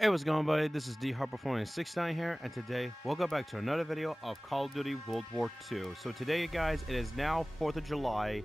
Hey, what's going buddy? This is D Harper 469 here, and today we'll back to another video of Call of Duty World War II. So today, guys, it is now 4th of July,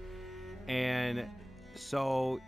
and so,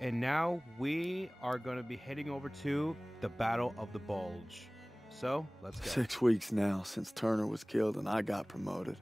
and now we are going to be heading over to the Battle of the Bulge. So, let's go. Six weeks now since Turner was killed and I got promoted.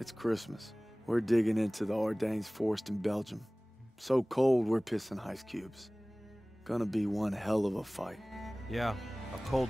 It's Christmas. We're digging into the Ardennes forest in Belgium. So cold, we're pissing ice cubes. Gonna be one hell of a fight. Yeah, a cold,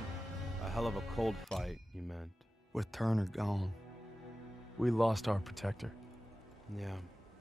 a hell of a cold fight, you meant. With Turner gone, we lost our protector. Yeah.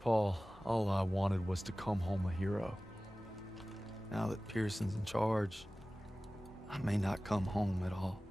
Paul, all I wanted was to come home a hero. Now that Pierson's in charge, I may not come home at all.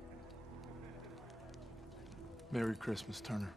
Merry Christmas, Turner.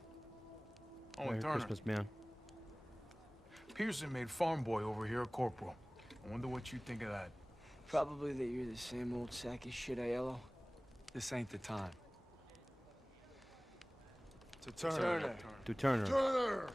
Oh, Merry Turner. Christmas, man. Pierson made farm boy over here a corporal. I wonder what you think of that. Probably that you're the same old sack of shit, Aiello. This ain't the time. To Turner. To Turner. Turner!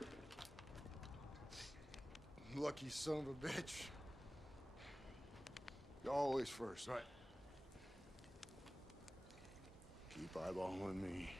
Lucky son of a bitch. You're always first. Right. Keep eyeballing me.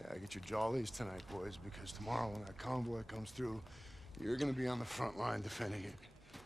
Yeah, I get your jollies tonight, boys, because tomorrow when that convoy comes through, you're gonna be on the front line defending it.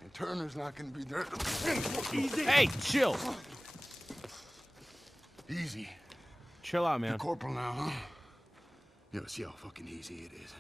And Turner's not gonna be there. Easy. Hey, chill. Easy. Chill out, You're man. corporal now, huh? Yeah, see how fucking easy it is.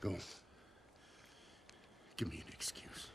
Go. Give me an excuse.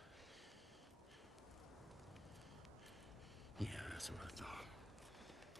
Yeah, that's what I thought.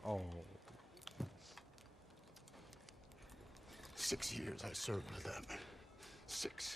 Oh. Six years I served with them. Six.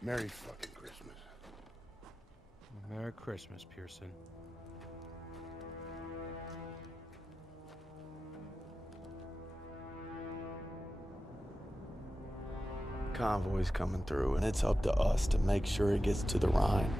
Merry fucking Christmas. Merry Christmas, Pierson. Convoy's coming through, and it's up to us to make sure it gets to the Rhine.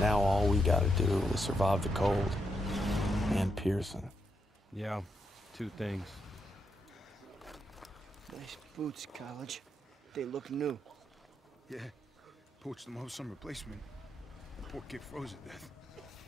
Now all we gotta do is survive the cold and Pierson. Yeah, two things. Nice boots, college. They look new. Yeah. Poached them up some replacement. The Poor kid froze to death.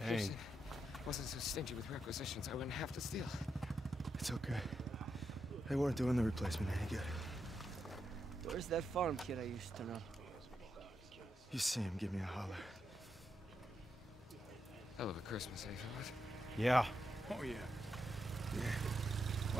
Dang. Wasn't so stingy with requisitions, I wouldn't have to steal. It's okay. They weren't doing the replacement any good. Where's that farm kid I used to know? You see him, give me a holler. Hell of a Christmas, eh, fellas? Yeah. Oh, yeah. Yeah.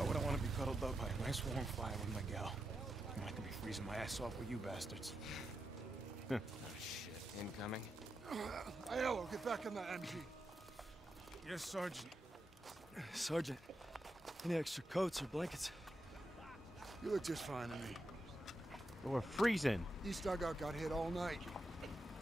Why would I want to be cuddled up by a nice warm fire with my gal? When I could be freezing my ass off with you bastards. Oh, shit. Incoming? Uh, Aiello, get back in the MG. Yes, Sergeant. Sergeant, any extra coats or blankets? You look just fine to me. But we're freezing. East dugout got hit all night.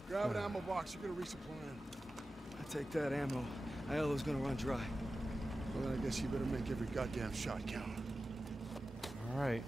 Grab an ammo box, you're gonna resupply in. I take that ammo. Aiello's gonna run dry. Well, I guess you better make every goddamn shot count. All right.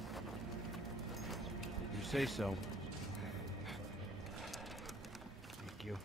You say so. Thank you.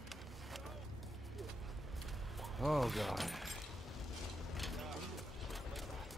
Oh god.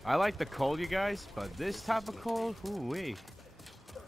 I like the cold, you guys, but this type of cold, ooh wee.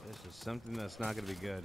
This is something that's not gonna be good.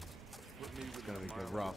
It's gonna be good rough.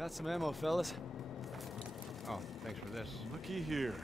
Got some ammo, fellas. Oh, thanks for this. Looky here.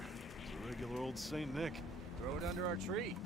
It's a regular old Saint Nick. Throw it under our tree.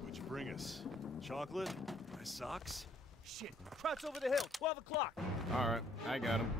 What'd you bring us? Chocolate? My socks? Shit! Crouch over the hill, 12 o'clock! All right, I got him.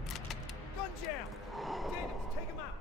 Gun jam! Daniels, take him out!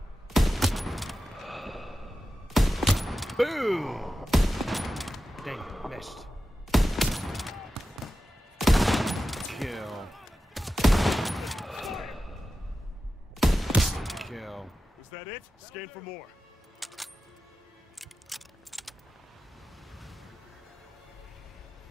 Boom! Dang, missed. Kill. Kill. Was that it? Scan for more.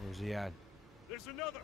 Where's he at? There's another!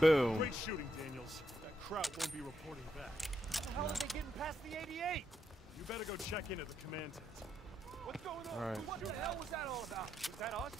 Boom. Great shooting, Daniels. That crowd won't be reporting back. How the hell are they getting past the 88? You better go check into the command tent. What's going on? All right. What the hell was that all about? Was that us?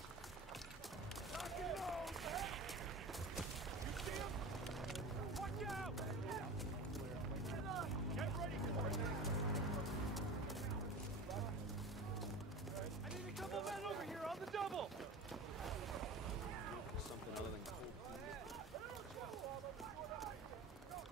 Lock and load, man. You see him? Watch out!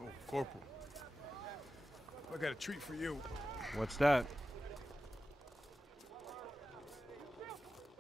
Oh, Corporal. I got a treat for you. What's that?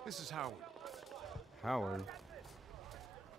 This is Howard. Howard.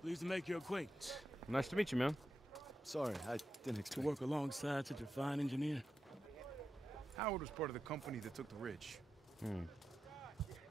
Pleased to make your acquaintance. Nice to meet you, man. Sorry, I didn't expect... To work alongside such a fine engineer. Howard was part of the company that took the ridge. Hmm.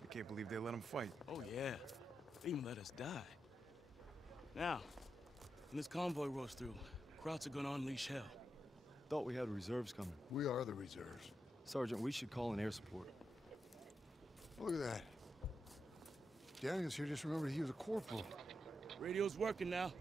I can't believe they let him fight. Oh, yeah. They even let us die. Now, when this convoy rolls through, Krauts are gonna unleash hell. Thought we had reserves coming. We are the reserves. Sergeant, we should call in air support. Look at that. Daniels here just remembered he was a corporal. Radio's working now.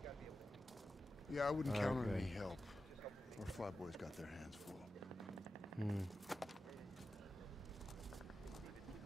Yeah, I wouldn't count on any help. Our flatboys got their hands full. Hmm.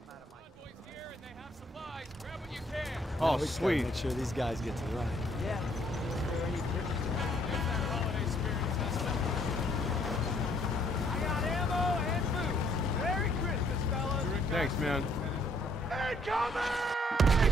Convoy's here and they have supplies. Grab what you can. Oh, we sweet. Make sure these guys get to the ride. Yeah. Is there any difference? There's that holiday spirit. That's I got ammo and food. Merry Christmas, fellas. Thanks, man. Incoming!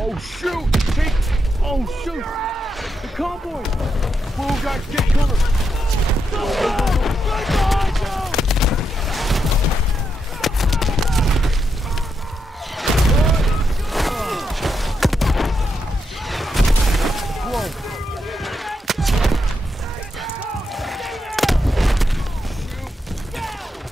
Oh shoot! Take! Oh shoot! The convoy! Whoa, guys, get cover!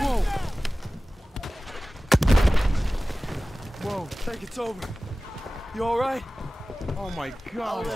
Whoa! Whoa! Think it's over. You all right? Oh my god!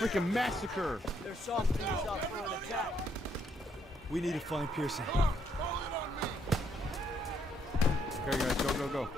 Freaking massacre! They're softening us up for an attack. We need to find Pierson. Okay, guys, go, go, go.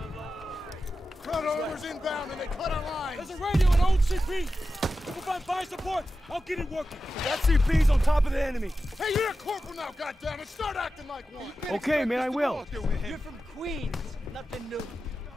Crowd armor's inbound and they cut our lines! There's a radio and old CP. If we find fire support, I'll get it working. That CP's on top of the enemy. Hey, you're a corporal now, goddammit! Start acting like one! Okay, man, I will. You're from Queens. Nothing new.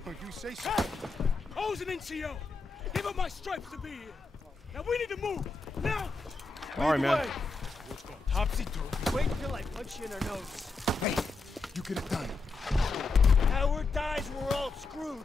Oh, you say so? O's an NCO. Give up my stripes to be here. Now we need to move. Now. All right, man. Let's go topsy-turvy. Wait till I punch you in our nose. Hey, you get it done. Howard dies, we're all screwed.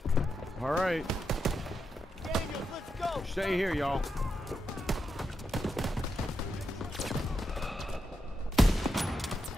All right, Daniels, let's go. stay here, y'all.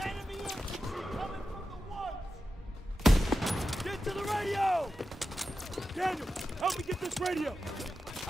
Enemy infantry coming from the woods! Get to the radio. Daniel, help me get this radio.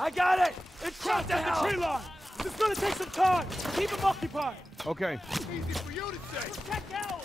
I got it. It's crossed at the tree line. It's gonna take some time. Keep them occupied. Okay, Easy for you to say. Check out!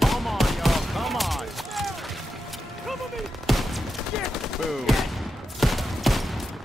come on, y'all, come on. Cover me. Boom.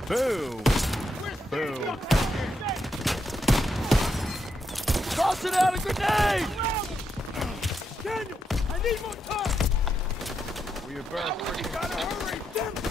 Boom. Boom. Toss it out a grenade. Daniel, I need more time. We better freaking Gotta hurry. Damn it.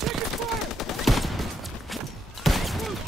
Taking fire. shoot.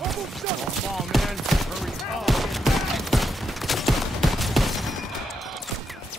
Almost done. Come on, man. Hurry up.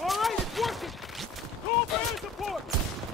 All right, it's working. Call for air support.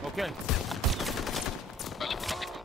Okay.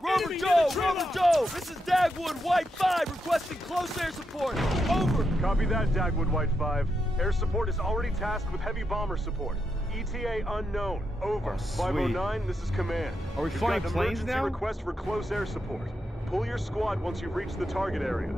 Robert Enemy Joe, near the tree Robert line. Joe, this is Dagwood, White 5, requesting close air support. Over. Copy that, Dagwood White 5. Air support is already tasked with heavy bomber support. ETA unknown. Over. Oh, sweet. 509, this is command. Are we We've flying got an planes emergency now? request for close air support. Pull your squad once you've reached the target area.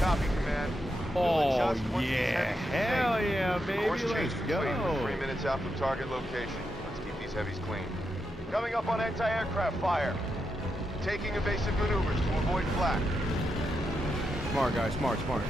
Copy, Command. Oh, Just one yeah. Hell yeah, baby. Course baby. change Let's complete. We're go. Three minutes out from target location. Let's keep these heavies clean. Coming up on anti-aircraft fire. Taking evasive maneuvers to avoid flak. Smart, guys. Smart, smart.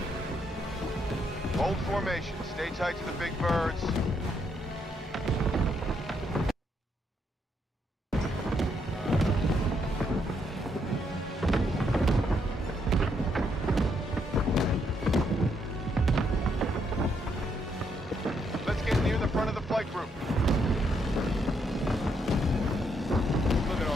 Hold formation. Stay tight to the big birds.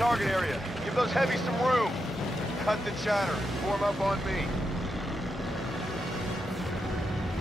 Target area. Give those heavies some room. Cut the chatter. Form up on me.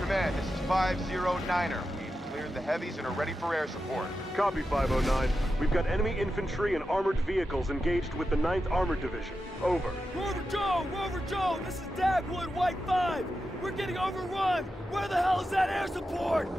Command, this is 509er. We've cleared the heavies and are ready for air support. Copy, 509. We've got enemy infantry and armored vehicles engaged with the 9th Armored Division. Over. Rover Joe! Rover Joe! This is Dagwood, White 5! We're getting overrun! Where the hell is that air support?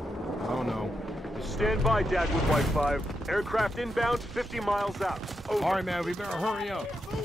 Oh no. Stand by, Dagwood White 5. Aircraft inbound 50 miles out. Over. All right, man. We better hurry up. Go,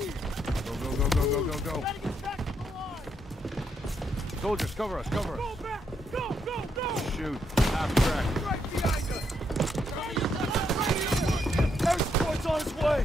go, go, go, go, go, go. Back to the line! Soldiers, cover us, cover us. Go back! Go, go, go! Shoot. Half track. Right behind us! Air support's on its way!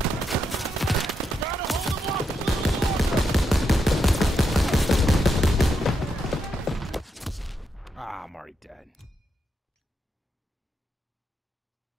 Gotta hold them off a little Ah, I'm already dead.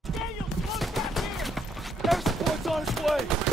longer! Daniel, slow back here! Air support's on its way!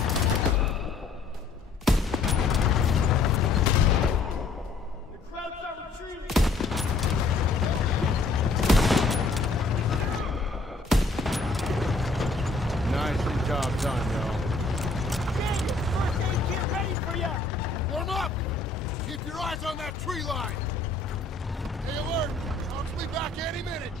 30 minutes.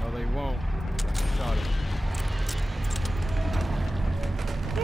No, they won't. Shot him.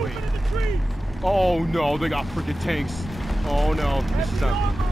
Wait. Oh no, they got freaking tanks. Oh no, this is on.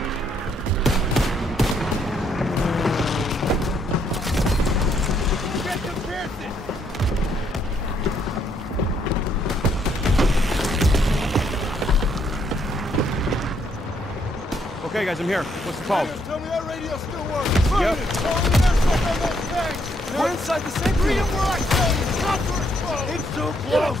Okay, guys, I'm here. What's the call? Daniels, tell me that radio still works. Yep. Vernon, call in air support on those tanks. We're inside the safe Read room. it where I tell you. Contour is closed. It's too close.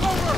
Over.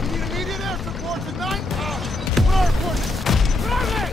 We need immediate air support to nine. Uh, where are coordinates? Charlie!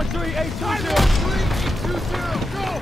913-820. 913-820. Go.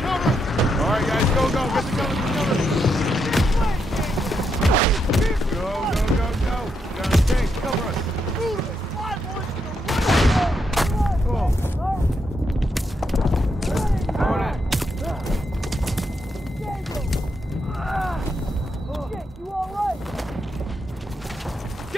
Cover. All right, guys, go, go. Get the cover, get the cover. Go, go, go, go. Got a tank. Cover us. Oh. Going in.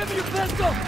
Me pistol.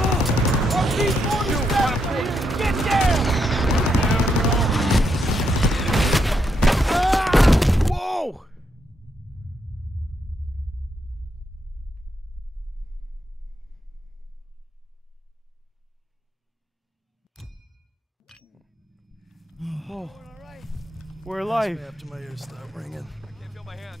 We're alive. After my ears start ringing. I can't feel my hand.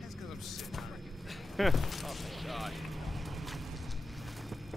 That's because I'm sitting on it. oh, my God.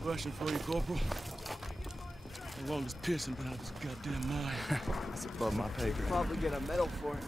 Question for you, Corporal. How long has Pierson been out of his goddamn mind? That's above my pay grade. Probably get a medal for it.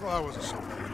Well, I wasn't so bad.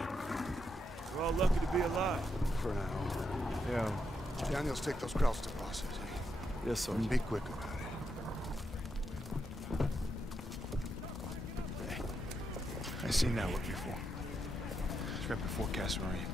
We're all lucky to be alive. For now. Yeah. Daniels, take those Krauts to bosses, eh? Yes, sir. And be quick about it. Hey, I seen that look before. It's right before Kasserine.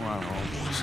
Wow, all boys.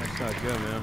That's not good, man.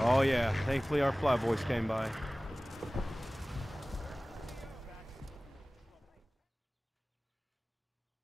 Oh, yeah. Thankfully, our fly boys came by.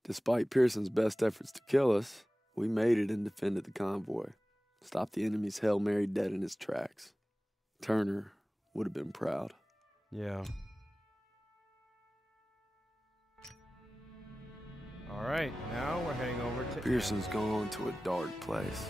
Despite Pierson's best efforts to kill us, we made it and defended the convoy. Stopped the enemy's Hail Mary dead in his tracks. Turner would have been proud. Yeah. All right, now we're heading over to Pierson's gone to a dark place.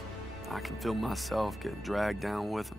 I can feel myself getting dragged down with him.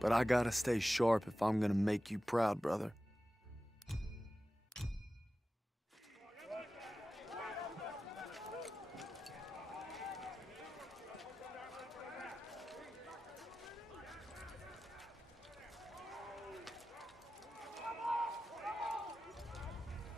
But I gotta stay sharp if I'm gonna make you proud, brother.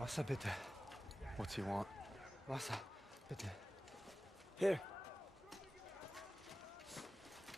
Wasser bitte. What's he want? Wasser bitte. Here.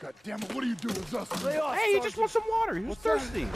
God damn it, what are you doing, Zussman? Lay off, Hey, he just Sergeant. wants some water. He was What's that? thirsty.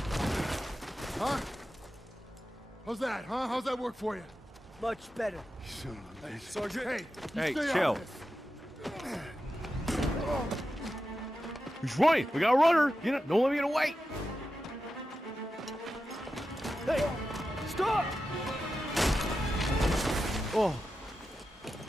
Huh? How's that, huh? How's that work for you? Much better. Son of a bitch. Sergeant. Hey, you Hey, stay chill. out. He's running. We got a runner. Get it. Don't let me get away. Hey, stop! Oh.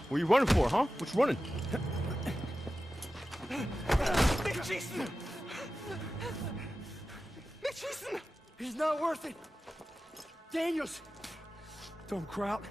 What are you running for, huh? What you running? Mitchison! Mitchison! He's not worth it. Daniels, Don't Kraut.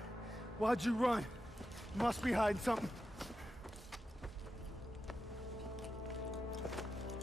Why'd you run? Must be hiding something.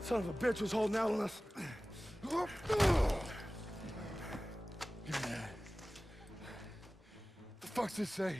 Son of a bitch was holding out on us. The fuck's this say?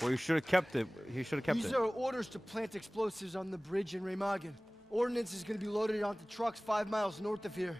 Well, you should have kept it. He should have kept These it. These are orders to plant explosives on the bridge in Remagen. Ordnance is gonna be loaded onto trucks five miles north of here.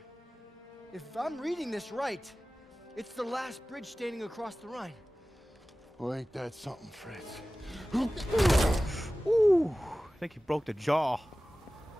If I'm reading this right, it's the last bridge standing across the Rhine. Well, ain't that something, Fritz? Ooh, I think he broke the jaw,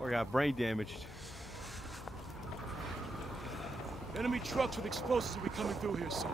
or got brain damaged. Enemy trucks with explosives will be coming through here soon.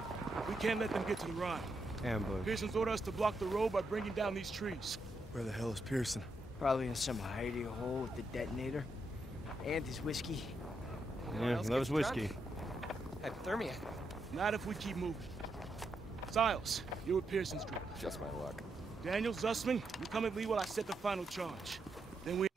We can't let them get to the Rhine. Ambush. Pierson's ordered us to block the road by bringing down these trees. Where the hell is Pierson? Probably in some hidey hole with the detonator. And his whiskey. Yeah, loves whiskey. Hypothermia. Not if we keep moving. Stiles, you're with Pierson's group. Just my luck. Daniel Zussman, you come and lead while I set the final charge. Then we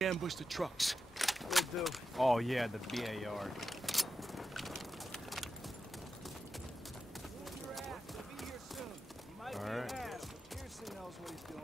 ambush the trucks. Will do. Oh yeah, the BAR. All right. Pierson knows what he's doing.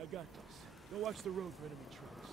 I got this. Go watch the road for enemy trucks.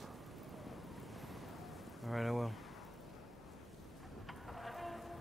All right, I will.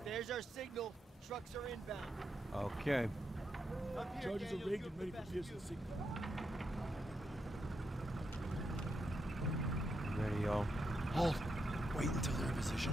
There's our signal. Trucks are inbound. Okay. Up here, Charges are rigged and ready for best signal. Ready, y'all. Hold. Wait until they're in position.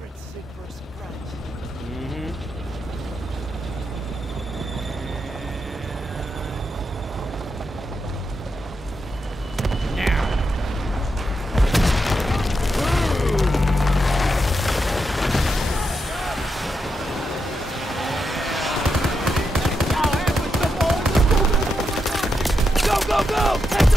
Fritz, sit for a surprise.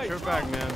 Got your back, man.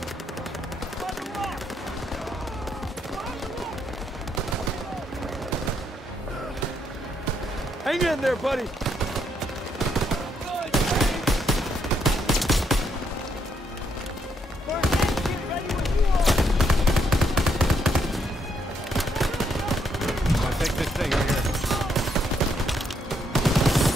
Hang in there, buddy.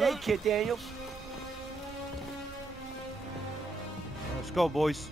First aid kit, Daniels. Let's go, boys.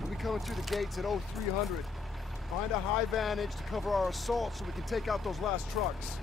we'll be coming through the gates at 0300. Find a high vantage to cover our assault so we can take out those last trucks.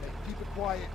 Hey, keep it quiet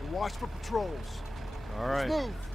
and watch for patrols. All right. Move!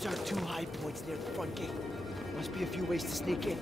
There's our two high points near the front gate. Must be a few ways to sneak in.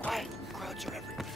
Quiet. Crowds are everywhere.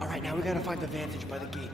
All right, now we gotta find the vantage by the gate.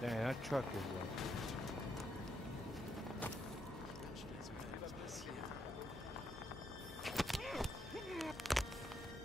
Damn, that truck is like.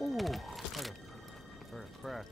Ooh, heard a, heard a crack.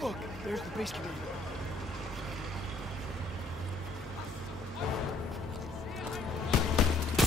Look, there's the base commander.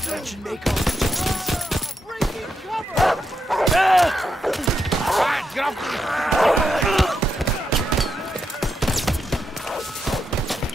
Make!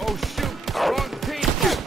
Oh team!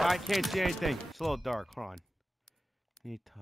I can't see anything. It's a little dark. Hold on. Need to.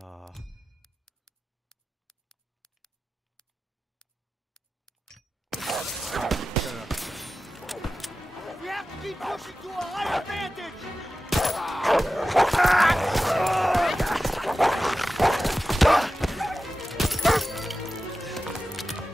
We have to keep pushing to a higher advantage!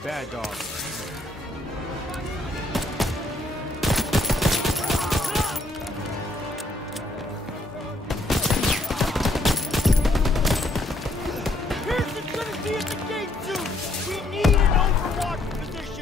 Bad dog.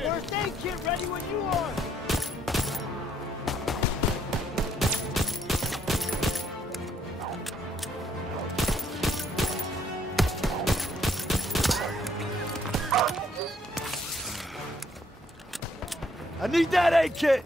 First aid ready when you are! Need that aid kit!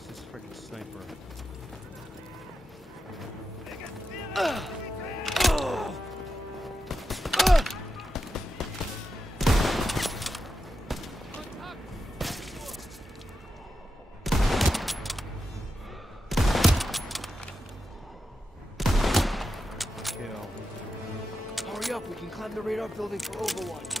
The building for Overwatch.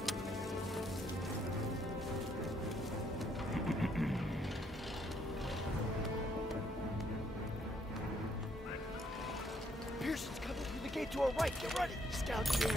Pierson's coming through the gate to our right. Get ready. Scout area.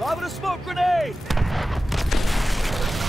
A smoke grenade!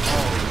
Yeah,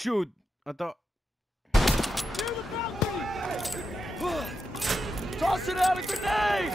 shoot! I thought. Near the balcony! Toss it out a grenade!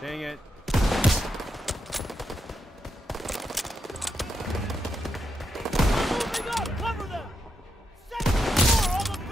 Dang it.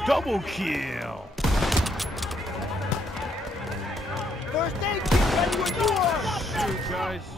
Double up! Guys.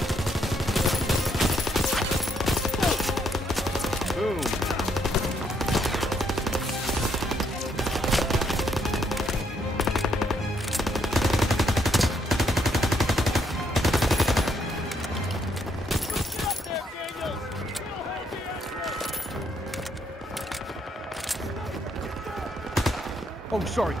Sorry.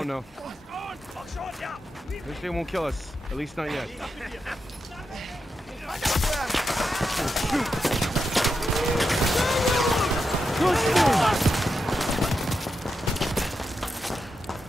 Oh, no. At least they won't kill us. At least not yet.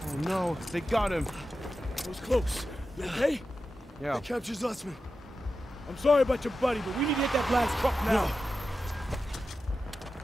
Oh no, they got him. That was close. You okay? Yeah. They captured Zussman. I'm sorry about your buddy, but we need to hit that blast truck now.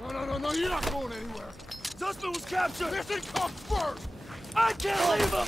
No, no, no, no, you're not going anywhere. Zussman was captured! Listen, come first. I can't leave him!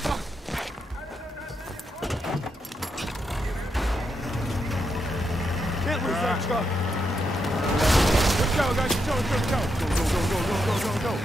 Can't lose that truck. Let's go, guys. Let's go, let's go, let's go. Go, go, go, go, go, go, go,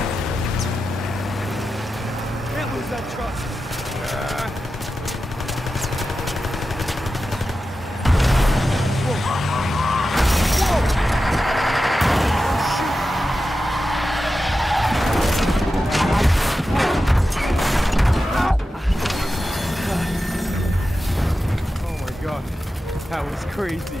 crazy.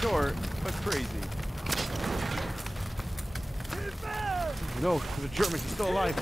Short, but crazy. No, the Germans are still alive.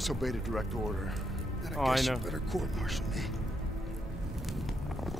Disobeyed a direct order. Then Oh, I guess know. you better court-martial me.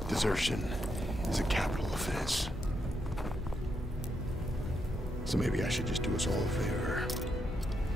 Desertion is a capital offense. So maybe I should just do us all a favor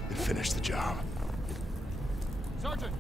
and finish the job. Sergeant!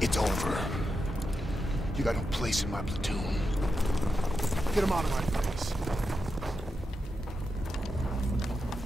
It's over. You got no place in my platoon. Get him out of my face.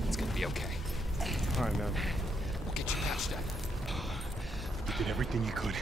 It's gonna be okay. All right, man. We'll get you patched up. You did everything you could.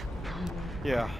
Yeah.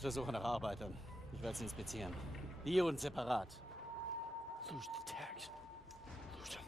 Auf der Suche nach Arbeitern. Ich werde sie inspizieren. Die und separat. Lose the tags. Lose them.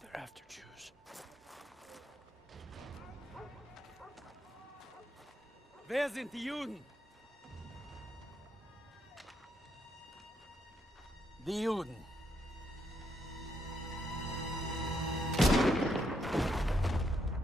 They're after Jews. Wer sind die Juden? Die Juden.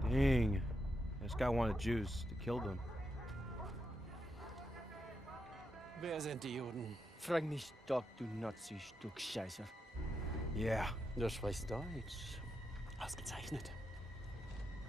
Dang. This guy wanted Jews to kill them. Wer sind die Juden? Frag mich doch, du Nazi-Stück Scheiße. Yeah. Du sprichst Deutsch. Ausgezeichnet.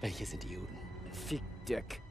Welche sind die Juden? Fick Dick.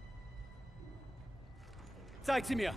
Zeig sie mir!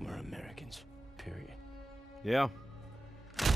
We're Americans. Period. Yeah.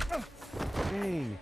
Dang.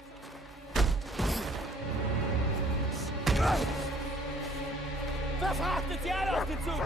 Verfrachtet sie alle auf den Zug!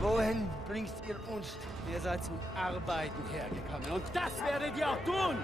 Wohin bringst ihr uns? Ihr seid zum Arbeiten hergekommen und das werdet ihr auch tun!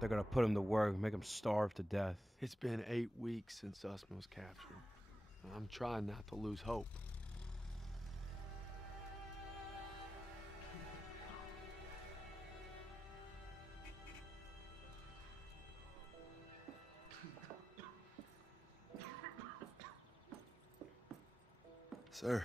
They're gonna put him to work, make him starve to death. It's been eight weeks since Zussman was captured. I'm trying not to lose hope. Sir,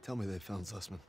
tell me they found Zussman.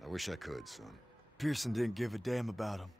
I wish I could, son. Pierson didn't give a damn about him.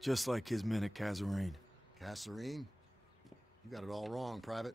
Just like his men at Kazarine. Kasserine? You got it all wrong, Private.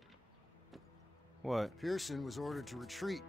What? Pierson was ordered to retreat,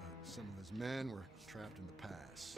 but some of his men were trapped in the pass.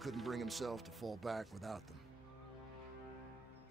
Couldn't bring himself to fall back without them.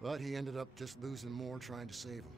But he ended up just losing more trying to save them.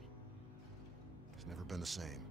It's never been the same.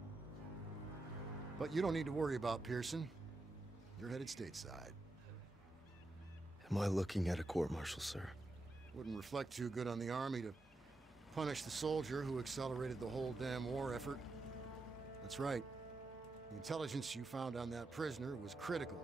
But you don't need to worry about Pierson. You're headed stateside. Am I looking at a court-martial, sir? Wouldn't reflect too good on the Army to punish the soldier who accelerated the whole damn war effort. That's right. The intelligence you found on that prisoner was critical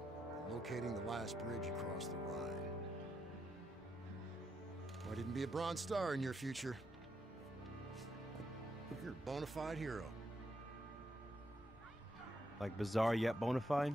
in locating the last bridge across the Rhine. Why didn't be a Bronze Star in your future? You're a bona fide hero. Like bizarre yet bona fide?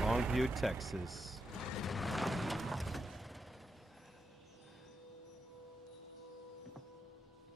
Longview, Texas.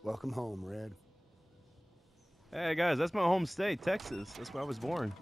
Welcome home, Red. Hey guys, that's my home state, Texas. That's where I was born.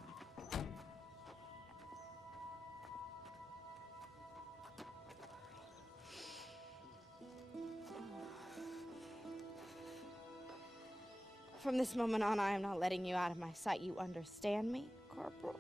From this moment on, I am not letting you out of my sight. You understand me, Corporal?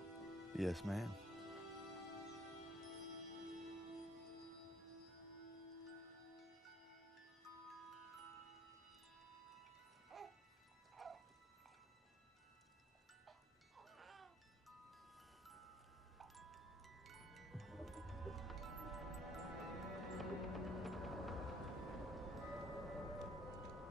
Yes, ma'am.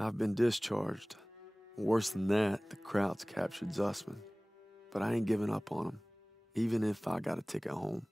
I've been discharged. Worse than that, the Krauts captured Zussman. But I ain't giving up on him, even if I got a ticket home.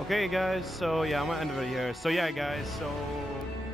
Okay, guys. So yeah, I'm gonna end video here. So yeah, guys. So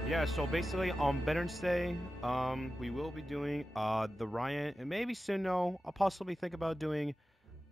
yeah. So basically, on Veterans Day, um, we will be doing uh the Ryan, and maybe soon. No, I'll possibly think about doing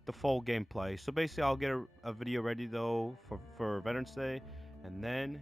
the full gameplay. So basically, I'll get a, a video ready though for for Veterans Day, and then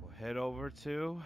we'll head over to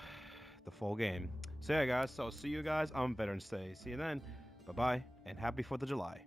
the full game. So yeah, guys. So see you guys on Veterans Day. See you then. Bye bye, and happy Fourth of July.